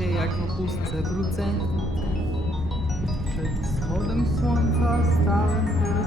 się, jak po pustce wrócę. Przed wschodem słońca stałem, teraz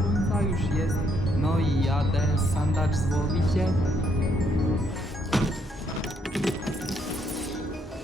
słońca już jest. No i jadę, sandacz złowi się.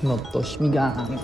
No to śmigamy.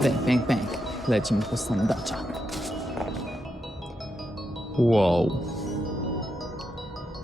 Pęk, pęk, pęk. Lecimy po sandacza. Wow.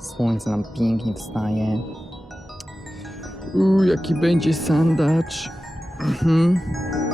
Słońce nam pięknie wstaje. Uuu, jaki będzie sandacz. Mm-hmm.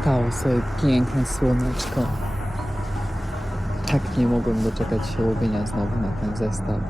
Wstało sobie piękne słoneczko. Tak nie mogłem doczekać się łowienia znowu na ten zestaw.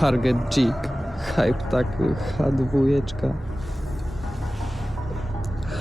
Target Jig, Hype Tackle, H2,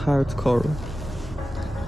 Hardcore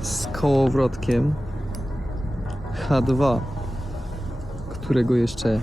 z kołowrotkiem H2, którego jeszcze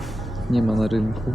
nie ma na rynku.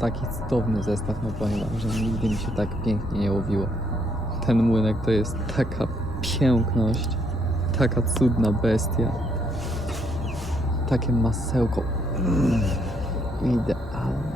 Taki cudowny zestaw, no powiem że nigdy mi się tak pięknie nie łowiło. Ten młynek to jest taka piękność, taka cudna bestia. Takie masełko. Mm, idealne.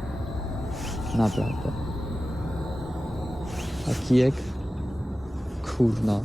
Naprawdę. A kijek? Kurna.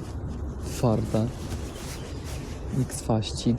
Twarda. X faści.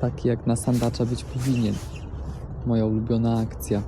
Taki jak na sandacza być powinien moja ulubiona akcja.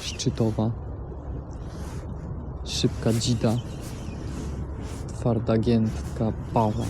Szczytowa. Szybka dzida. Twarda giętka pała.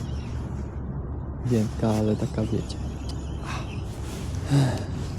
Giętka, ale taka wiecie.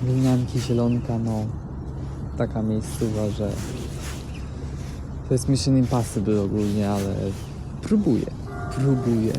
Glinianki, zielonka, no. Taka miejscowa, że to jest Mission Impossible ogólnie, ale próbuję. Próbuję.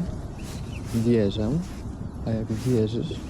Wierzę. A jak wierzysz,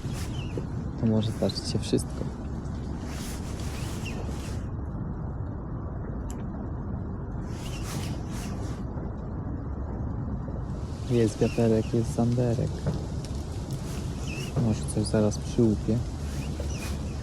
to może zdarzyć się wszystko. Jest wiaterek, jest zanderek. Może coś zaraz przyłupie.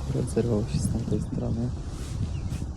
Akurat zerwał się z tamtej strony.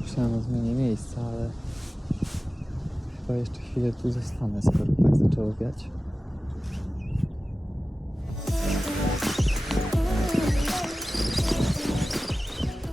Myślałem o zmianie miejsca, ale chyba jeszcze chwilę tu zostanę, skoro tak zaczęło wiać.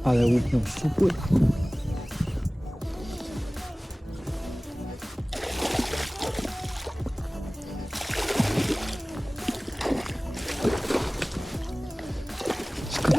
Ale łupnął szczupły.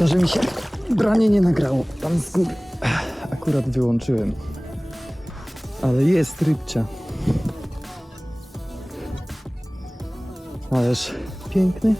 Że mi się branie nie nagrało. Tam z góry. Akurat wyłączyłem. Ale jest rybcia. Ależ piękny.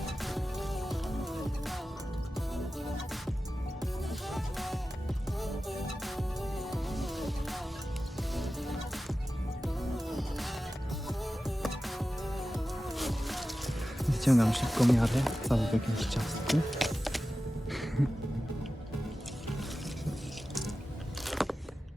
Wyciągam szybko miarę, cały w ciastku.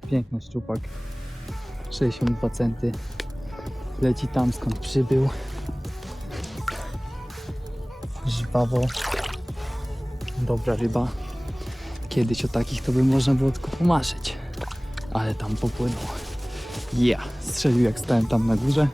Piękny szczupak. 62 centy. Leci tam skąd przybył. Żwawo. Dobra ryba. Kiedyś o takich to by można było tylko pomarzyć. Ale tam popłynął. Ja, strzelił jak stałem tam na górze.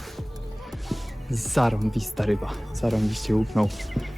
Zarąbista ryba. Zarąbiście łupnął.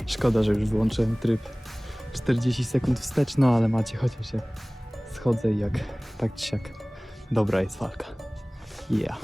Szkoda, że już wyłączyłem tryb 40 sekund wstecz, no ale macie chociaż jak schodzę i jak tak czy siak dobra jest walka. Yeah.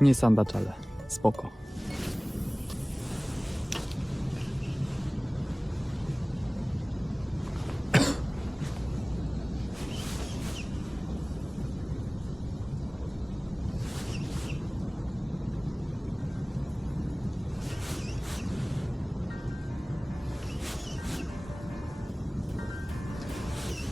Nie sandaczale. Spoko.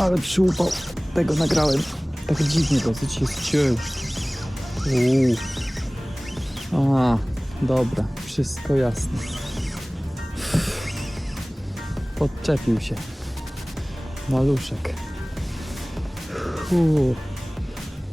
Ale przyłupał. Tego nagrałem. Tak dziwnie dosyć jest. Uuu. A, dobra. Wszystko jasne. Podczepił się. Maluszek. Uuu.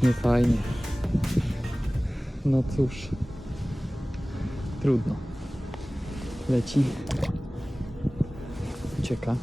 Nie fajnie. No cóż. Trudno. Leci. Ucieka.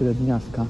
Średniawka.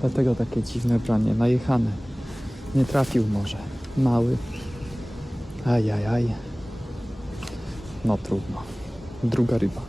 Dlatego takie dziwne branie, najechane. Nie trafił może. Mały. Ajajaj. No trudno. Druga ryba.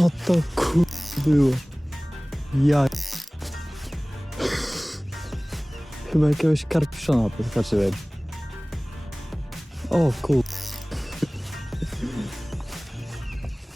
Co to kur... było? Ja... Chyba jakiegoś karpiszona podhaczyłem. O kur...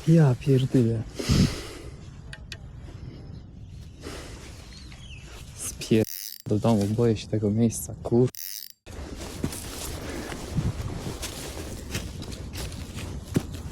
Ja pierdyle. Spier... do domu, boję się tego miejsca, kur...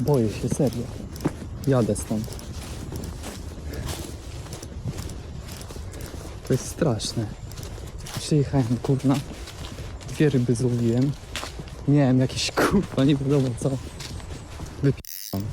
Boję się, serio. Jadę stąd. To jest straszne. Przyjechałem, kurna. Dwie ryby złowiłem. Miałem jakieś kurwa, nie wiadomo co. Wypijam.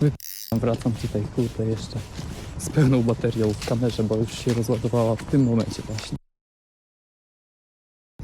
Wypijam. Wracam tutaj, kurde, jeszcze z pełną baterią w kamerze, bo już się rozładowała w tym momencie właśnie.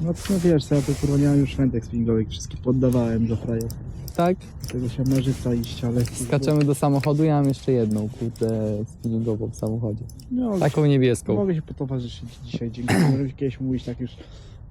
No to wiesz, co ja to kurwa nie mam już wędek spinningowych, wszystkie poddawałem do frajer. Tak? Tego się nożyca iść, ale... Skaczemy do samochodu, ja mam jeszcze jedną, kurde, spinningową w samochodzie. No, Taką niebieską. Mogę się potowarzyszyć dzisiaj, dzięki. Możemy kiedyś mówić tak już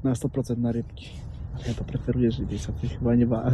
na 100% na rybki. Ale ja to preferuję żywiec, a ty chyba nie ma.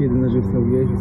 Jedyne żywce ujeździ,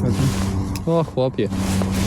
co O chłopie,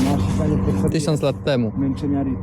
Masz zdanie preferuję tysiąc lat temu. męczenia ryb.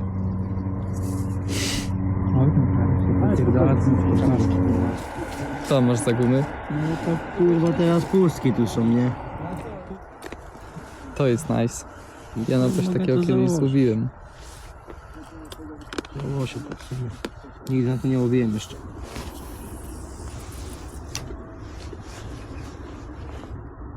Oj, tam się Ale spokojnie, Co masz za gumy? No to kurwa teraz pustki tu są, nie? To jest nice. Ja na coś takiego kiedyś złowiłem. Było się tak sobie. Nigdy na to nie łowiłem jeszcze.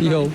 Jo.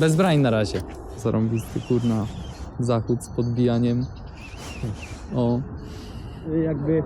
Bez brań na razie. Zarąbisty kurna zachód z podbijaniem. O, Jakby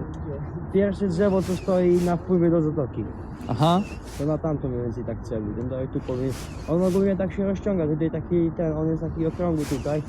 pierwsze drzewo co stoi na wpływie do zatoki. aha. To na tamto mniej więcej tak celu. Ten dalej tu powiem. On ogólnie tak się rozciąga. Tutaj taki ten, on jest taki okrągły tutaj.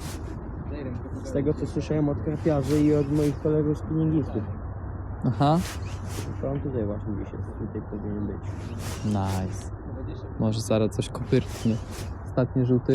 Z tego co słyszałem od krapiarzy i od moich kolegów spinningistów. Aha. To on tutaj właśnie gdzieś jest. Tutaj powinien być. Nice. Może zaraz coś kopyrtnie. Ostatni żółty.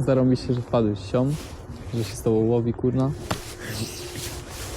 Zarąbi się, że wpadłeś siom, że się z tobą łowi kurna.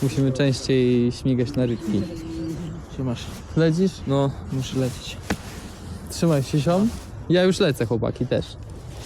Musimy częściej śmigać na rybki. Trzymasz. Lecisz? No, muszę lecieć. Trzymaj się ziom. Ja już lecę chłopaki też.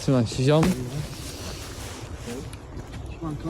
Trzymaj się ziom. Siemanko.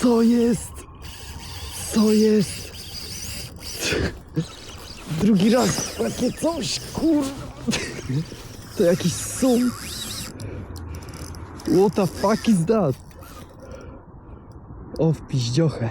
Co jest? Co jest? Drugi raz takie coś, kur... To jakiś sum. What the fuck is that? O, w piździochę.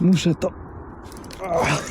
Muszę to... Ach,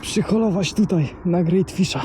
przyholować tutaj, na Great Fisha.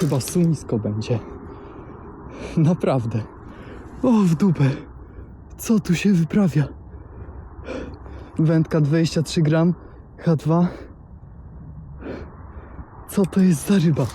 Chyba sumisko będzie. Naprawdę. O, w dupę. Co tu się wyprawia? Wędka 23 gram, H2. Co to jest za ryba?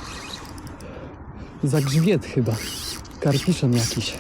Za grzbiet chyba. Karpiszon jakiś.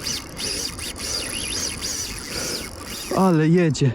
Ale jedzie.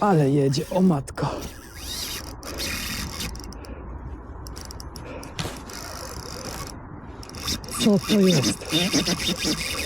Ale jedzie, o matko. Co to jest?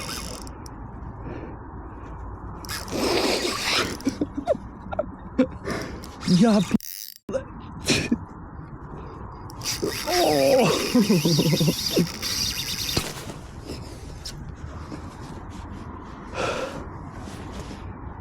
Ja p... O!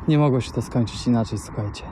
Nie mogło się to skończyć inaczej, słuchajcie.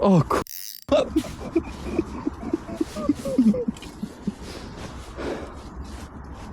O ku...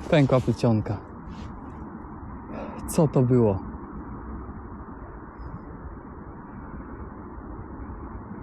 Pękła plecionka. Co to było?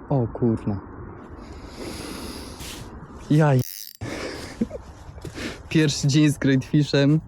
O kurna. Jaj. Pierwszy dzień z Great Fishem.